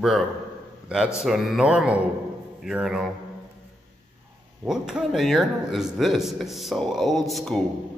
Bro, that's a normal urinal. What kind of urinal is this? It's so old school.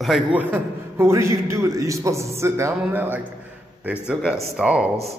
Like, what, what do you do? Are you supposed to sit down on that? Like, they still got stalls.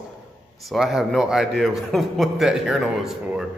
So I have no idea what that urinal is for.